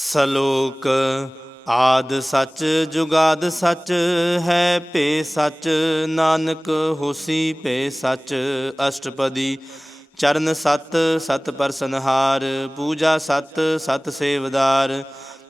ਸਲੋਕ ਆਦ ਸੱਚ ਜੁਗਾਦ ਸੱਚ ਹੈ, ਪੇ ਸੱਚ ਨਾਨਕ ਹੋਸੀ, ਪੇ ਸੱਚ ਅਸ਼ਟਪਦੀ। ਚਰਨ ਸਤ ਸਤ ਪਰਸਨਹਾਰ ਪੂਜਾ ਸਤ ਸਤ ਸੇਵਦਾਰ।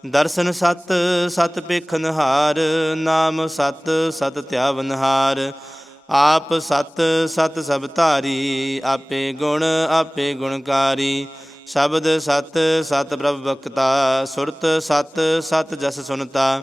ਦਰਸ਼ਨ ਸਤ ਸਤ ਪੇਖਨਹਾਰ ਨਾਮ ਸਤ ਸਤ ਧਿਆਵਨਹਾਰ। ਆਪ ਸਤ ਸਤ ਸਭ ਧਾਰੀ, ਆਪੇ ਗੁਣ, ਆਪੇ ਗੁਣਕਾਰੀ। ਸ਼ਬਦ ਸਤ ਸਤ ਪ੍ਰਭ ਬਖਤਾ ਸੁਰਤ ਸਤ ਸਤ ਜਸ ਸੁਨਤਾ।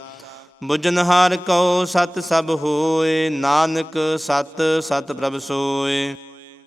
ਬੁਝਨਹਾਰ ਕਉ ਸਤ ਸਭ ਹੋਏ, ਨਾਨਕ ਸਤ ਸਤ ਪ੍ਰਭ ਸੋਏ।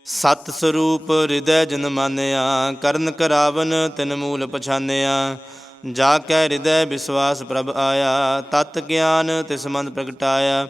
ਸਤ ਸਰੂਪ ਹਿਰਦੈ ਜਨ ਮਾਨਿਆ, ਕਰਨ ਕਰਾਵਨ ਤਿਨ ਮੂਲ ਪਛਾਨਿਆ। ਜਾ ਕੈ ਹਿਰਦੈ ਵਿਸਵਾਸ ਪ੍ਰਭ ਆਇਆ, ਤਤ ਗਿਆਨ ਤਿਸ ਮਨ ਪ੍ਰਗਟਾਇਆ।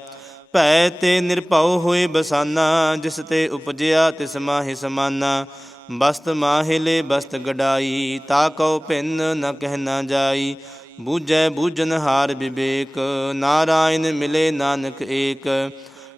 ਭੈ ਤੇ ਨਿਰਭਉ ਹੋਏ ਬਸਾਨਾ, ਜਿਸ ਤੇ ਉਪਜਿਆ ਤਿਸ ਮਾਹਿ ਸਮਾਨਾ। ਬਸਤ ਮਾਹਿਲੇ ਬਸਤ ਗਡਾਈ, ਤਾ ਕਉ ਭਿੰਨ ਨ ਕਹਿ ਨਾ ਜਾਈ। ਬੂਝੈ ਬੂਝਨ ਹਾਰ ਵਿਵੇਕ, ਨਾਰਾਇਣ ਮਿਲੇ ਨਾਨਕ ਏਕ।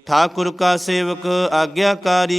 ਠਾਕੁਰ ਕਾ ਸੇਵਕ ਆਗਿਆਕਾਰੀ,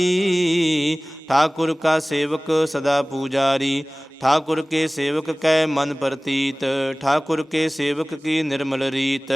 ਠਾਕੁਰ ਕਾ ਸੇਵਕ ਸਦਾ ਪੂਜਾਰੀ। ਠਾਕੁਰ ਕੇ ਸੇਵਕ ਕੈ ਮਨ ਪ੍ਰਤੀਤ, ਠਾਕੁਰ ਕੇ ਸੇਵਕ ਕੀ ਨਿਰਮਲ ਰੀਤ।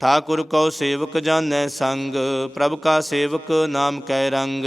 ਠਾਕੁਰ ਕਉ ਸੇਵਕ ਜਾਣੈ ਸੰਗ, ਪ੍ਰਭ ਕਾ ਸੇਵਕ ਨਾਮ ਕੈ ਰੰਗ।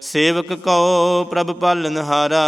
ਸੇਵਕ ਕਉ ਪ੍ਰਭ ਪਾਲਨਹਾਰਾ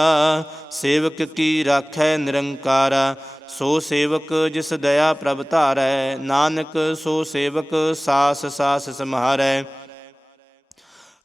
ਸੇਵਕ ਕੀ ਰਾਖੈ ਨਿਰੰਕਾਰਾ। ਸੋ ਸੇਵਕ ਜਿਸ ਦਇਆ ਪ੍ਰਭ ਧਾਰੈ, ਨਾਨਕ ਸੋ ਸੇਵਕ ਸਾਸ ਸਾਸ ਸਮਹਾਰੈ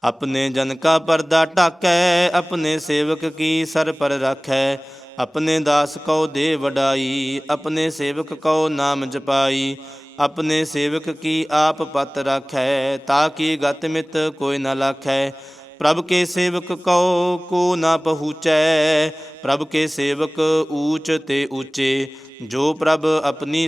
ਆਪਣੇ ਜਨ ਕਾ ਪਰਦਾ ਢਾਕੈ, ਆਪਣੇ ਸੇਵਕ ਕੀ ਸਰ ਪਰ ਰਾਖੈ। ਆਪਣੇ ਦਾਸ ਕਉ ਦੇ ਵਡਾਈ, ਆਪਣੇ ਸੇਵਕ ਕਉ ਨਾਮ ਜਪਾਈ। ਆਪਣੇ ਸੇਵਕ ਕੀ ਆਪ ਪਤ ਰਾਖੈ ਤਾ ਕੀ ਗਤ ਮਿਤ ਕੋਈ ਨ ਲਾਖੈ ਪ੍ਰਭ ਕੇ ਸੇਵਕ ਕਉ ਕੋ ਨਾ ਪਹੁੰਚੈ ਪ੍ਰਭ ਕੇ ਸੇਵਕ ਊਚ ਤੇ ਊਚੇ ਜੋ ਪ੍ਰਭ ਆਪਣੀ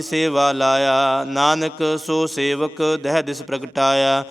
ਸੇਵਾ ਲਾਇਆ ਨਾਨਕ ਸੋ ਸੇਵਕ ਦਹਿ ਦਿਸ ਪ੍ਰਗਟਾਇਆ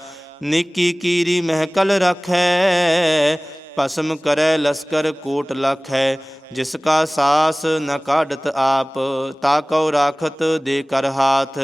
ਨਿੱਕੀ ਕੀਰੀ ਮਹਿਕਲ ਰਖੈ ਭਸਮ ਕਰੈ ਲਸਕਰ ਕੋਟ ਲਖੈ ਜਿਸ ਕਾ ਸਾਸ ਨ ਕਾਢਤ ਆਪ ਤਾ ਕਉ ਰਾਖਤ ਦੇ ਕਰ ਹਾਥ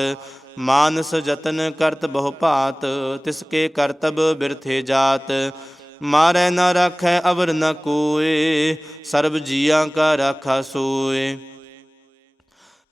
ਮਾਨਸ ਜਤਨ ਕਰਤ ਬਹੁ ਭਾਤ ਤਿਸ ਕੇ ਕਰਤਬ ਬਿਰਥੇ ਜਾਤ। ਮਾਰੈ ਨਾ ਰਾਖੈ ਅਵਰ ਨ ਕੋਏ, ਸਰਬ ਜੀਆਂ ਕਾ ਰਾਖਾ ਸੋਏ।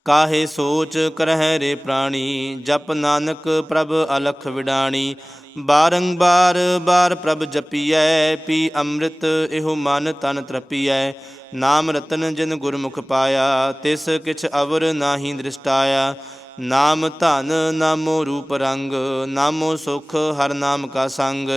ਕਾਹੇ ਸੋਚ ਕਰਹਿ ਰੇ ਪ੍ਰਾਣੀ, ਜਪ ਨਾਨਕ ਪ੍ਰਭ ਅਲਖ ਵਿਡਾਣੀ। ਬਾਰੰਬਾਰ ਬਾਰ ਪ੍ਰਭ ਜਪੀਐ, ਪੀ ਅੰਮ੍ਰਿਤ ਇਹੋ ਮਨ ਤਨ ਤ੍ਰਪੀਐ। ਨਾਮ ਰਤਨ ਜਿਨ ਗੁਰਮੁਖ ਪਾਇਆ, ਤਿਸ ਕਿਛ ਅਵਰ ਨਾਹੀ ਦ੍ਰਿਸ਼ਟਾਇਆ ਨਾਮ ਧਨ ਨਾਮੋ ਰੂਪ ਰੰਗ ਨਾਮੋ ਸੁਖ ਹਰ ਨਾਮ ਕਾ ਸੰਗ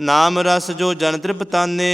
ਨਾਮ ਰਸ ਜੋ ਜਨ ਤ੍ਰਿਪਤਾਨੇ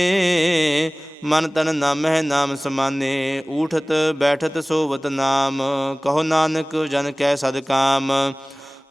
ਮਨ ਤਨ ਨਾਮਹਿ ਨਾਮ ਸਮਾਨੇ ਊਠਤ ਬੈਠਤ ਸੋਵਤ ਨਾਮ ਕਹੋ ਨਾਨਕ ਜਨ ਕੈ ਸਦ ਕਾਮ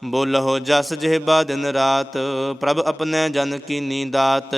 ਬੋਲਹੁ ਜਸ ਜਿਹਬਾ ਦਿਨ ਰਾਤ ਪ੍ਰਭ ਆਪਣੇ ਜਨ ਕੀਨੀ ਦਾਤ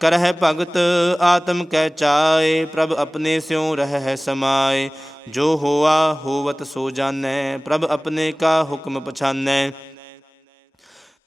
ਕਰਹਿ ਭਗਤ ਆਤਮ ਕੈ ਚਾਏ ਪ੍ਰਭ ਆਪਣੇ ਸਿਉ ਰਹਿ ਸਮਾਏ ਜੋ ਹੋਆ ਹੋਵਤ ਸੋ ਜਾਣੈ, ਪ੍ਰਭ ਆਪਣੇ ਕਾ ਹੁਕਮ ਪਛਾਨੈ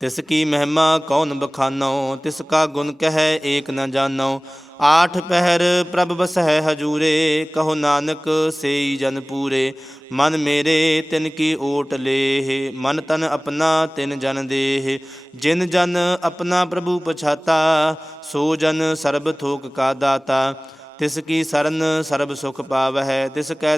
ਤਿਸ ਕੀ ਮਹਿਮਾ ਕੌਣ ਬਖਾਨੋ ਤਿਸ ਕਾ ਗੁਣ ਕਹੈ ਏਕ ਨ ਜਾਣੋ ਆਠ ਪਹਿਰ ਪ੍ਰਭ ਬਸਹਿ ਹਜੂਰੇ, ਕਹੋ ਨਾਨਕ ਸੇਈ ਜਨ ਪੂਰੇ। ਮਨ ਮੇਰੇ ਤਿਨ ਕੀ ਓਟ ਲੇਹ, ਮਨ ਤਨ ਆਪਣਾ ਤਿਨ ਜਨ ਦੇਹ। ਜਿਨ ਜਨ ਆਪਣਾ ਪ੍ਰਭੂ ਪਛਾਤਾ, ਸੋ ਜਨ ਸਰਬ ਥੋਕ ਕਾ ਦਾਤਾ। ਤਿਸ ਕੀ ਸਰਨ ਸਰਬ ਸੁਖ ਪਾਵਹਿ, ਤਿਸ ਕੈ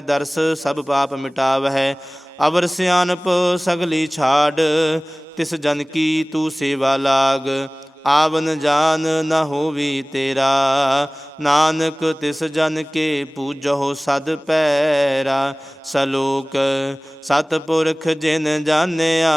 ਦਰਸ ਸਭ ਪਾਪ ਮਿਟਾਵਹਿ, ਅਵਰ ਸਿਆਨਪ ਸਗਲੀ ਛਾੜ, ਤਿਸ ਜਨ ਕੀ ਤੂੰ ਸੇਵਾ ਲਾਗ, ਆਵਨ ਜਾਨ ਨ ਹੋਵੀ ਤੇਰਾ, ਨਾਨਕ ਤਿਸ ਜਨ ਕੇ ਪੂਜੋ ਸਦ ਪੈਰਾ, ਸਲੋਕ ਸਤਪੁਰਖ ਜਿਨ ਜਾਣਿਆ,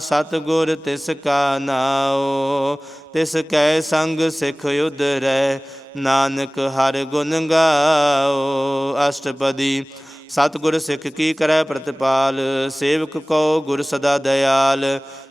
ਸਤਗੁਰ ਤਿਸ ਕਾ ਨਾਉ, ਤਿਸ ਕੈ ਸੰਗ ਸਿਖ ਉਦਰੈ ਨਾਨਕ ਹਰ ਗੁਣ ਗਾਓ, ਅਸ਼ਟਪਦੀ। ਸਤਿਗੁਰ ਸਿੱਖ ਕੀ ਕਰੈ ਪ੍ਰਤਪਾਲ, ਸੇਵਕ ਕੋ ਗੁਰ ਸਦਾ ਦਇਆਲ।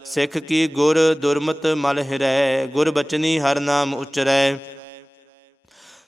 ਸਿੱਖ ਕੀ ਗੁਰ ਦੁਰਮਤ ਮਲ ਹਿਰੈ, ਗੁਰ ਬਚਨੀ ਹਰ ਨਾਮ ਉਚਰੈ।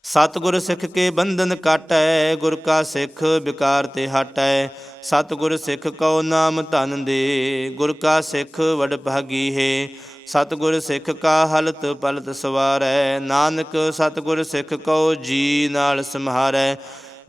ਸਤਿਗੁਰ ਸਿੱਖ ਕੇ ਬੰਧਨ ਕਾਟੈ, ਗੁਰ ਕਾ ਸਿੱਖ ਵਿਕਾਰ ਤੇ ਹਟੈ। ਸਤਿਗੁਰ ਸਿੱਖ ਕਉ ਨਾਮ ਧਨ ਦੇ, ਗੁਰ ਕਾ ਸਿੱਖ ਵਡ ਭਾਗੀ ਹੈ। ਸਤਿਗੁਰ ਸਿੱਖ ਕਾ ਹਲਤ ਪਲਤ ਸਵਾਰੈ, ਨਾਨਕ ਸਤਿਗੁਰ ਸਿੱਖ ਕਉ ਜੀ ਨਾਲ ਸਮਹਾਰੈ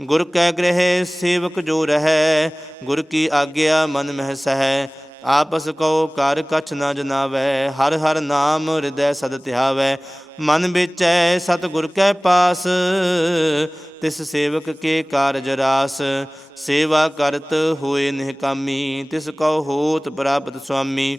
ਗੁਰ ਕੈ ਗ੍ਰਹਿ ਸੇਵਕ ਜੋ ਰਹੈ, ਗੁਰ ਕੀ ਆਗਿਆ ਮਨ ਮਹਿ ਸਹੈ। ਆਪਸ ਕਉ ਕਰ ਕਛ ਨਾ ਜਨਾਵੈ, ਹਰ ਹਰ ਨਾਮ ਹਿਰਦੈ ਸਦ ਧਿਆਵੈ ਮਨ ਵਿਚੈ ਸਤਿਗੁਰ ਕੈ ਪਾਸ, ਤਿਸ ਸੇਵਕ ਕੇ ਕਾਰਜ ਰਾਸ। ਸੇਵਾ ਕਰਤ ਹੋਏ ਨਿਹਕਾਮੀ, ਤਿਸ ਕਉ ਹੋਤ ਪ੍ਰਾਪਤ ਸੁਆਮੀ।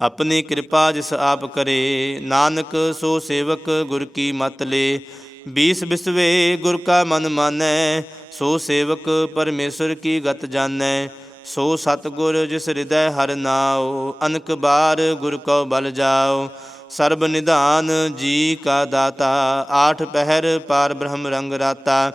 ਆਪਣੀ ਕਿਰਪਾ ਜਿਸ ਆਪ ਕਰੇ, ਨਾਨਕ ਸੋ ਸੇਵਕ ਗੁਰ ਕੀ ਮਤ ਲੇ। ਬੀਸ ਬਿਸਵੇ ਗੁਰ ਕਾ ਮਨ ਮਾਨੈ, ਸੋ ਸੇਵਕ ਪਰਮੇਸ਼ਰ ਕੀ ਗਤ ਜਾਣੈ ਸੋ ਸਤਗੁਰ ਜਿਸ ਹਿਰਦੈ ਹਰ ਨਾਉ, ਅਨਕ ਬਾਰ ਗੁਰ ਕਉ ਬਲ ਜਾਓ ਸਰਬ ਨਿਧਾਨ ਜੀ ਕਾ ਦਾਤਾ, ਆਠ ਪਹਿਰ ਪਾਰ ਬ੍ਰਹਮ ਰੰਗ ਰਾਤਾ।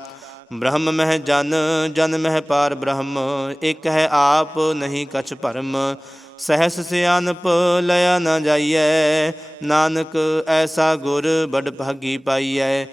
ਬ੍ਰਹਮ ਮਹਿ ਜਨ ਜਨ ਮਹਿ ਪਾਰ ਬ੍ਰਹਮ ਇਕ ਹੈ ਆਪ ਨਹੀਂ ਕਛ ਭਰਮ। ਸਹਿਸ ਸਿਆਨਪ ਲਿਆ ਨਾ ਜਾਈਐ, ਨਾਨਕ ਐਸਾ ਗੁਰ ਬੜ ਭਾਗੀ ਪਾਈਐ।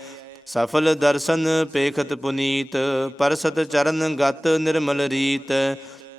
ਸਫਲ ਦਰਸ਼ਨ ਪੇਖਤ ਪੁਨੀਤ, ਪਰਸਤ ਚਰਨ ਗਤ ਨਿਰਮਲ ਰੀਤ।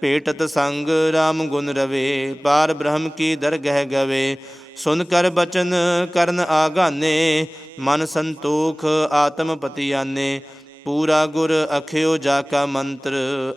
ਭੇਟਤ ਸੰਗ RAM ਗੁਣ ਰਵੇ, ਪਾਰ ਬ੍ਰਹਮ ਕੀ ਦਰਗਹਿ ਗਵੇ। ਸੁਨ ਕਰ ਬਚਨ ਕਰਨ ਆਗਾਨੇ, ਮਨ ਸੰਤੋਖ ਆਤਮ ਪਤੀ ਆਨੇ ਪੂਰਾ ਗੁਰ ਅਖਿਓ ਜਾ ਕਾ ਮੰਤਰ,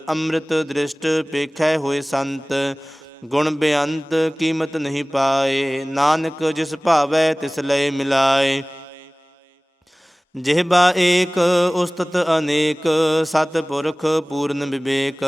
ਅੰਮ੍ਰਿਤ ਦ੍ਰਿਸ਼ਟ ਪੇਖੈ ਹੋਏ ਸੰਤ। ਗੁਣ ਬੇਅੰਤ ਕੀਮਤ ਨਹੀਂ ਪਾਏ, ਨਾਨਕ ਜਿਸ ਭਾਵੈ ਤਿਸ ਲਏ ਮਿਲਾਏ। ਜਿਹਬਾ ਏਕ, ਉਸਤਤ ਅਨੇਕ ਸਤ ਪੁਰਖ ਪੂਰਨ ਵਿਵੇਕ।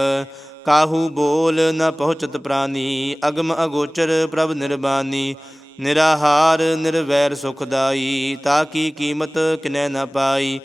ਕਾਹੂ ਬੋਲ ਨ ਪਹੁੰਚਤ ਪ੍ਰਾਨੀ, ਅਗਮ ਅਗੋਚਰ ਪ੍ਰਭ ਨਿਰਬਾਨੀ। ਨਿਰਾਹਾਰ, ਨਿਰਵੈਰ ਸੁਖਦਾਈ ਤਾ ਕੀ ਕੀਮਤ ਕਿਨੈ ਨ ਪਾਈ।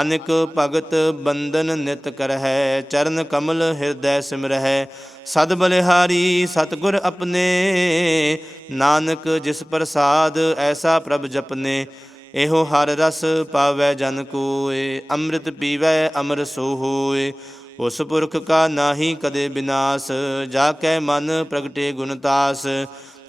ਅਨਕ ਭਗਤ ਬੰਦਨ ਨਿਤ ਕਰਹਿ, ਚਰਨ ਕਮਲ ਹਿਰਦੈ ਸਿਮਰਹਿ। ਸਦ ਬਲਿਹਾਰੀ ਸਤਗੁਰ ਆਪਣੇ, ਨਾਨਕ ਜਿਸ ਪ੍ਰਸਾਦ ਐਸਾ ਪ੍ਰਭ ਜਪਨੇ, ਇਹੋ ਹਰ ਰਸ ਪਾਵੈ ਜਨ ਕੋਏ, ਅੰਮ੍ਰਿਤ ਪੀਵੈ ਅਮਰ ਸੋ ਹੋਏ। ਉਸ ਪੁਰਖ ਕਾ ਨਾਹੀ ਕਦੇ ਵਿਨਾਸ ਜਾ ਕੈ ਮਨ ਪ੍ਰਗਟੇ ਗੁਣਤਾਸ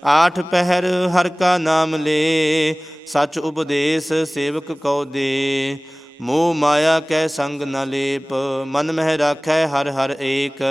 ਆਠ ਪਹਿਰ ਹਰ ਕਾ ਨਾਮ ਲੇ, ਸਚ ਉਪਦੇਸ਼ ਸੇਵਕ ਕਉ ਦੇ। ਮੋਹ ਮਾਇਆ ਕੈ ਸੰਗ ਨ ਲੇਪ, ਮਨ ਮਹਿ ਰਾਖੈ ਹਰ ਹਰ ਏਕ।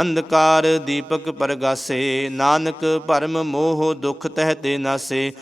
ਅੰਧਕਾਰ ਦੀਪਕ ਪਰਗਾਸੇ, ਨਾਨਕ ਭਰਮ ਮੋਹ ਦੁਖ ਤਹਿ ਤੇ ਨਾਸੇ।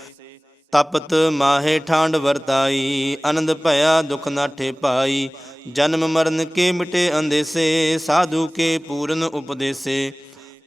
ਤਪਤ ਮਾਹੇ ਠਾਂਡ ਵਰਤਾਈ, ਆਨੰਦ ਭਇਆ ਦੁਖ ਨਾਠੇ ਪਾਈ। ਜਨਮ ਮਰਨ ਕੇ ਮਿਟੇ ਅੰਦੇਸੇ, ਸਾਧੂ ਕੇ ਪੂਰਨ ਉਪਦੇਸੇ।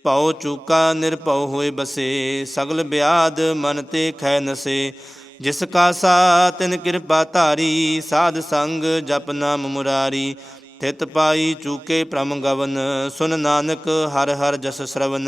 ਭਉ ਚੂਕਾ ਨਿਰਭਉ ਹੋਏ ਬਸੇ, ਸਗਲ ਬਿਆਦ ਮਨ ਤੇ ਖੈ ਨਸੇ। ਜਿਸ ਕਾ ਸਾ ਤਿਨ ਕਿਰਪਾ ਧਾਰੀ, ਸਾਧ ਸੰਗ ਜਪ ਨਾਮ ਮੁਰਾਰੀ। ਥਿਤ ਪਾਈ ਚੂਕੇ ਪ੍ਰਮ ਗਵਨ, ਸੁਨ ਨਾਨਕ ਹਰ ਹਰ ਜਸ ਸ਼ਰਵਨ।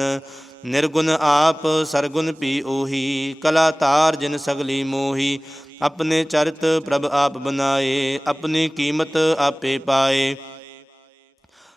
ਨਿਰਗੁਣ ਆਪ ਸਰਗੁਣ ਪੀ ਓਹੀ, ਕਲਾ ਤਾਰ ਜਿਨ ਸਗਲੀ ਮੋਹੀ। ਆਪਣੇ ਚਰਿਤ ਪ੍ਰਭ ਆਪ ਬਨਾਏ, ਆਪਣੀ ਕੀਮਤ ਆਪੇ ਪਾਏ।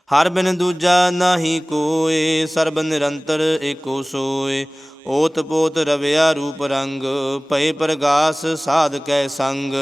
ਹਰ ਬਿਨ ਦੂਜਾ ਨਾਹੀ ਕੋਏ, ਸਰਬ ਨਿਰੰਤਰ ਏਕੋ ਸੋਏ। ਓਤ ਪੋਤ ਰਵਿਆ ਰੂਪ ਰੰਗ, ਭਏ ਪ੍ਰਗਾਸ ਸਾਧ ਕੈ ਸੰਗ।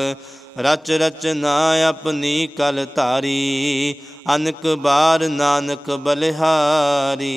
ਰਚ ਰਚ ਨਾ ਆਪਣੀ ਕਲ ਧਾਰੀ ਅਨਕ ਬਾਰ ਨਾਨਕ ਬਲਿਹਾਰੀ।